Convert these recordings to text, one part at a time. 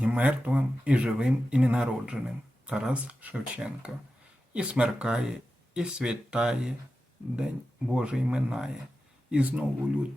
і мертвим, і живим, і ненародженим. Тарас Шевченко. І смеркає, і світає, День Божий минає, і знову люд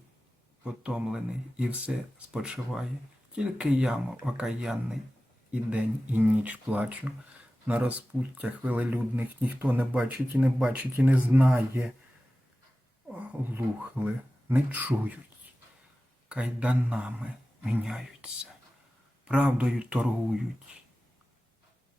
потомлений, і все спочиває. Тільки я, мов окаянний, і день, і ніч плачу. На розпуттях велелюдних ніхто не бачить і не бачить, і не знає. Глухли, не чують, кайданами міняються, правдою торгують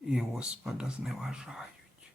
і Господа зневажають.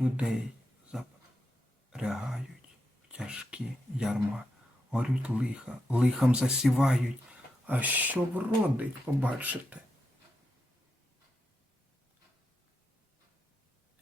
Людей запрягають в тяжкі ярма, горють лиха, лихом засівають, а що вродить, побачите.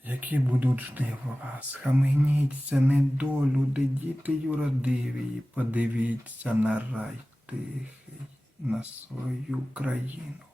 Які будуть жнива, схаменіться, недолюди, діти юродиві, подивіться на рай тихий, на свою країну.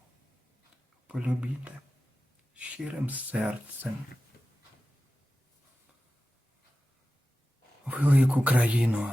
Полюбіте щирим серцем. Велику країну,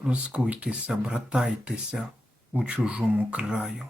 розкуйтеся, братайтеся у чужому краю.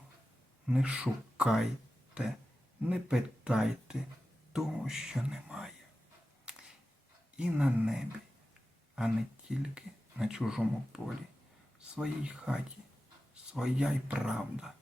Не шукайте, не питайте того, що немає. І на небі, а не тільки на чужому полі, в своїй хаті, своя й правда,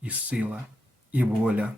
і сила, і воля.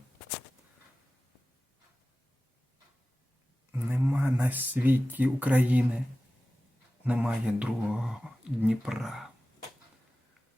Нема на світі України, немає другого Дніпра.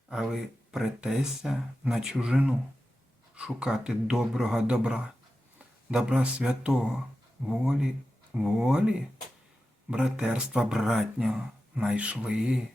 А ви претеся на чужину шукати доброго добра, добра святого, волі, волі, братерства братнього найшли,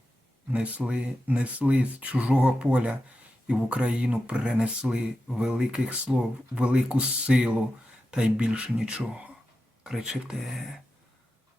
несли, несли з чужого поля і в Україну принесли великих слов, велику силу, та й більше нічого. Кричите,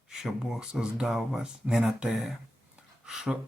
що Бог создав вас не на те, що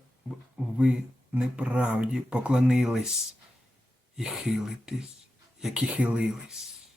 ви неправді поклонились і хилитесь, як і хилились,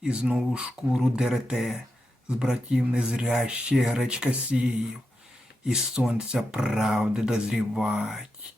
і знову шкуру дерете з братів незряще гречка сіїв, і сонця правди дозрівать.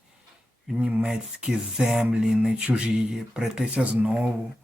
В німецькі землі не чужі, претеся знову,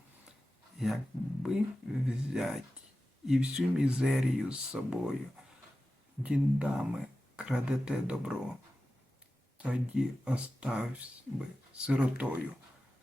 якби взять і всю мізерію з собою. Дідами крадете добро, тоді оставсь би сиротою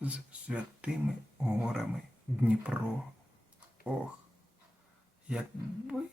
з святими горами Дніпро. Ох, якби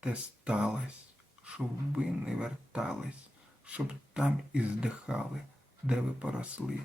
те сталось, щоб ви не вертались, щоб там і здихали, де ви поросли,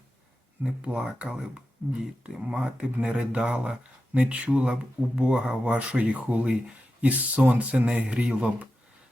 не плакали б діти, мати б не ридала, не чула б у Бога вашої хули, і сонце не гріло б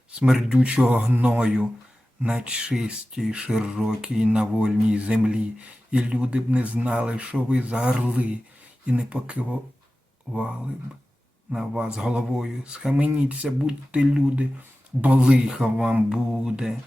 смердючого гною на чистій, широкій, на вольній землі, і люди б не знали, що ви за орли, і не покивали б на вас головою. Схаменіться, будьте люди, бо лихо вам буде.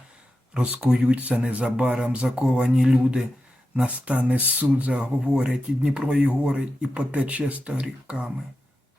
Розкуються незабаром заковані люди. Настане суд, заговорять, і Дніпро, і гори, і потече сторіками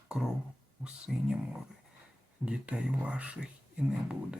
кров у синє море. Дітей ваших і не буде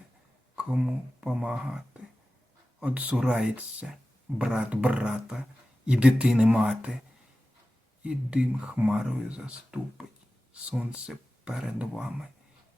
кому помагати. Отсурається брат брата і дитини мати, і дим хмарою заступить сонце перед вами,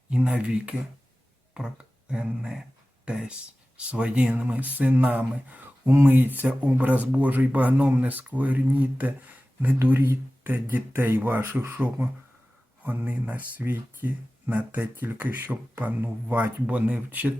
і навіки проклянетесь своїми синами. Умийся, образ Божий багном не скверніте, не дуріте дітей ваших, щоб вони на світі на те тільки щоб панувати, бо не вчит,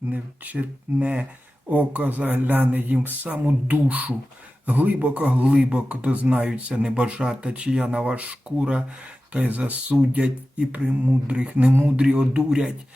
не вчитне око загляне їм в саму душу. Глибоко, глибоко дознаються небожата, чия нова шкура, та й засудять, і при мудрих немудрі одурять,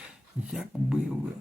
якби ви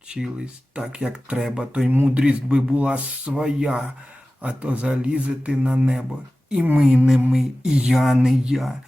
вчились так, як треба, то й мудрість би була своя, а то залізете на небо. І ми не ми, і я не я.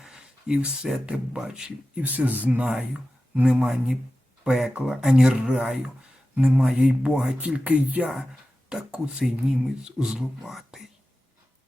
І все те бачив, і все знаю. Нема ні пекла, ані раю, немає й Бога, тільки я, таку цей німець узлуватий.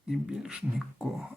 І більш нікого.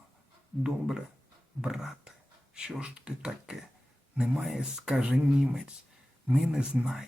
Добре, брате, що ж ти таке? Немає, скаже німець, ми не знаємо.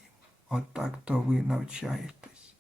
Отак то ви навчаєтесь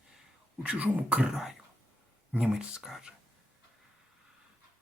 у чужому краю, німець скаже.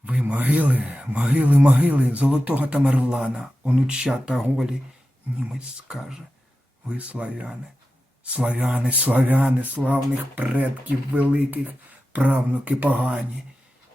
Ви могили, могили, могили золотого Тамерлана, онучата голі, німець скаже. Ви славяни, славяни, славяни, славних предків великих, правнуки погані.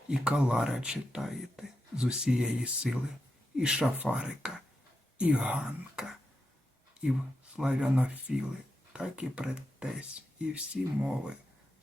І Калара читаєте з усієї сили, і Шафарика, і Ганка, і славянофіли, так і предтесь, і всі мови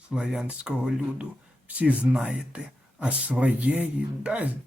славянського люду, всі знаєте, а своєї дасть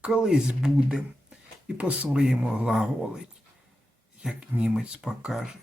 Колись будем і по-своєму глаголить, як німець покаже,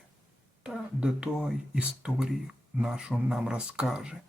та до того історію нашу нам розкаже.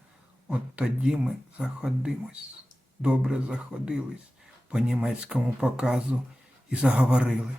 От тоді ми заходимось, добре заходились по німецькому показу і заговорили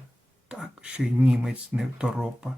так, що й німець не второпа,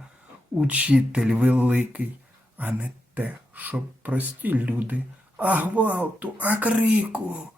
учитель великий, а не те, щоб прості люди, а гвалту, а крику.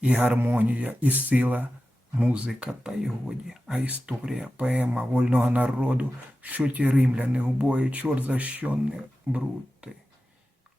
І гармонія, і сила, музика та й годі, а історія, поема вольного народу, що ті римляни убої, чор за що не брути.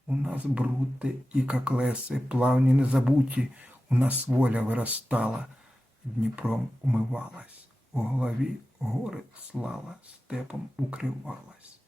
У нас брути і коклеси, плавні незабуті, нас воля виростала, Дніпром умивалась, у голові гори слала, степом укривалась,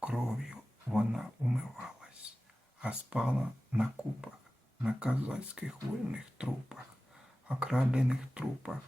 кров'ю вона умивалась, а спала на купах, на казацьких вольних трупах, окрадених трупах.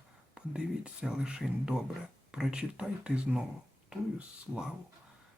Подивіться лишень добре, прочитайте знову тую славу.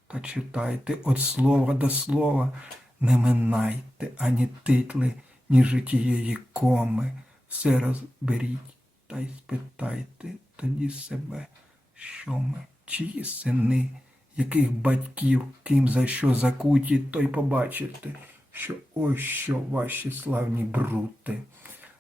Та читайте від слова до слова, не минайте ані титли, ні житієї коми. Все розберіть та й спитайте тоді себе, що ми, чиї сини, яких батьків, ким за що закуті, то й побачите, що ось що ваші славні брути,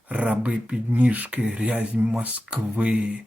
раби підніжки грязь Москви,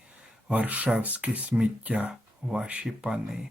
варшавське сміття, ваші пани,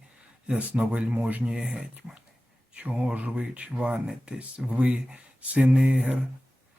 ясновельможні гетьмани. Чого ж ви чванитесь, ви, сини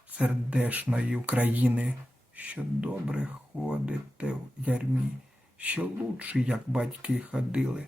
сердешної України, що добре ходите в ярмі, що лучше, як батьки ходили,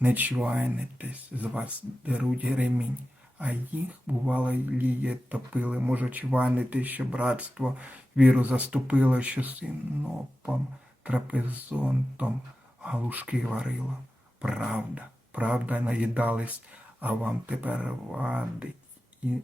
не чванитесь, з вас деруть ремінь, а їх, бувало, ліє топили, може чванити, що братство віру заступило, що синопом, трапезонтом галушки варило. Правда, правда наїдались, а вам тепер вадить і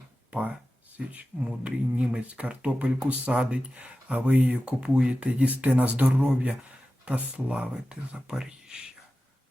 пасіч мудрий німець картопельку садить, а ви її купуєте, їсте на здоров'я та славите Запоріжжя.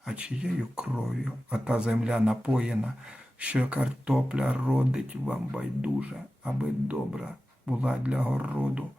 А чиєю кров'ю ота земля напоєна, що картопля родить вам байдуже, аби добра була для городу,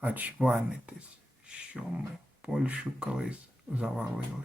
а чванитесь, що ми Польщу колись завалили.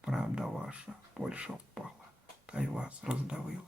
Правда ваша, Польща впала, та й вас роздавила.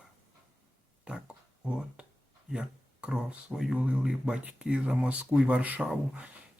Так от, як кров свою лили батьки за Москву й Варшаву,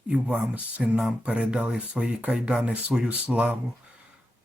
і вам, синам, передали свої кайдани, свою славу.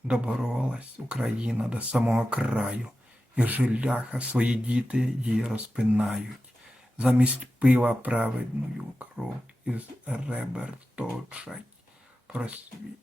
Доборолась Україна до самого краю, і жиляха свої діти її розпинають. Замість пива праведною кров із ребер точать просвіт.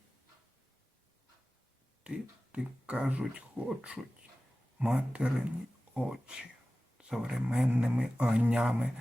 Ти, ти кажуть, хочуть материні очі современними огнями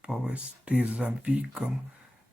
повести за віком,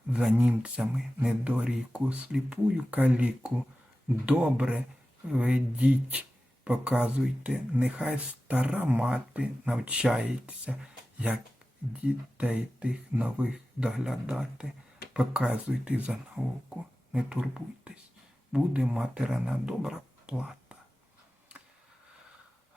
за німцями недоріку, сліпую каліку. Добре ведіть, показуйте, нехай стара мати навчається, як дітей тих нових доглядати. Показуйте за науку, не турбуйтесь, буде материна добра плата.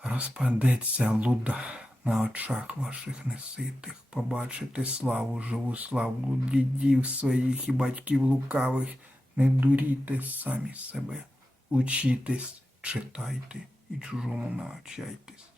Розпадеться луда на очах ваших неситих, побачите славу, живу славу дідів своїх і батьків лукавих, не дурійте самі себе, учітесь, читайте і чужому навчайтесь,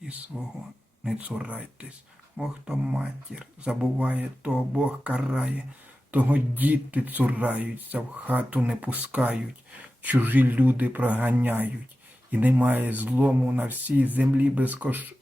і свого не цурайтесь, бо хто матір забуває, того Бог карає, того діти цураються, в хату не пускають, чужі люди проганяють, і немає злому на всій землі безкош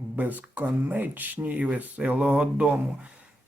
безконечні і веселого дому.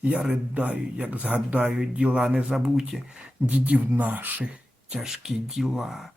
Я ридаю, як згадаю діла незабуті, дідів наших тяжкі діла.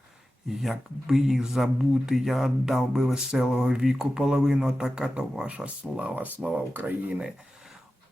Якби їх забути, я отдав би веселого віку половину, така то ваша слава, слава України.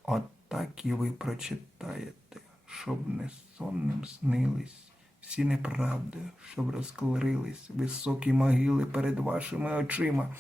От так і ви прочитаєте, щоб не сонним снились всі неправди, щоб розкларились високі могили перед вашими очима,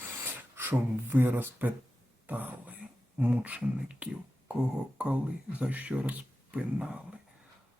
щоб ви розпитали мучеників, кого коли, за що розпинали.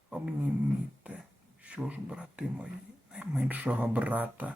Обніміте, що ж, брати мої, найменшого брата,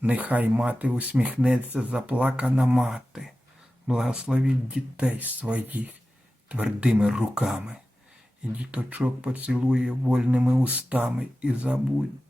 нехай мати усміхнеться заплакана мати, благословіть дітей своїх твердими руками, і діточок поцілує вольними устами, і забудеться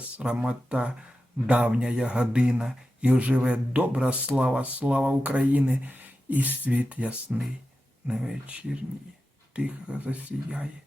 срамота, давня година, і оживе добра слава, слава України, і світ ясний не вечірніє, тихо засіяє,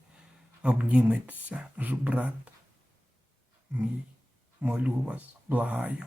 обніметься ж брат мій, молю вас, благаю.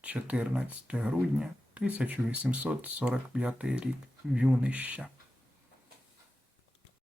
14 грудня 1845 рік, Вюнища.